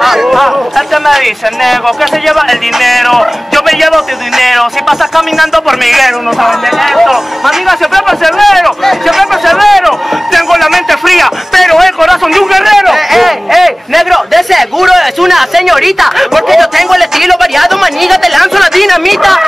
Ah, este me dice, nego, que se lleva el dinero. Yo me llevo tu dinero. Si pasas caminando por Miguel, no saben de esto. Maniga, siempre persevero, siempre persevero. Tengo la mente fría, pero el corazón de un guerrero. Eh, eh, eh, negro, de seguro es una señorita, porque yo tengo el estilo variado, maniga, te lanzo la dinamita.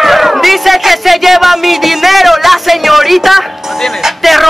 Dice que se lleva mi dinero, la señorita.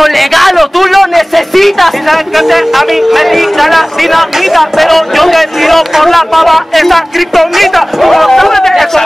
Te rolegalo, tú lo necesitas. Y sabes que a mí me tira la dinamita, pero yo te tiro por la pava esa kriptonita. Tú no sabes de eso.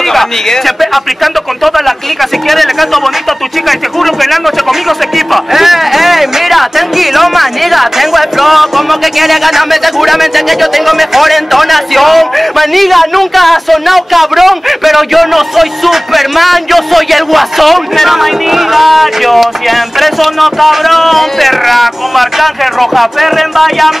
Siempre aplicando con toda la clica. Si quieres le canto bonito a tu chica y te juro que la noche conmigo se equipa. Eh, eh, mira, tranquilo, maniga, tengo el flow, como que quiere ganarme, seguramente que yo tengo mejor entonación. Maniga, nunca ha sonado cabrón, pero yo no soy Superman, yo soy el guasón. Pero maniga, yo siempre sono cabrón. Perra como Arcángel Roja Ferre en Bayamón.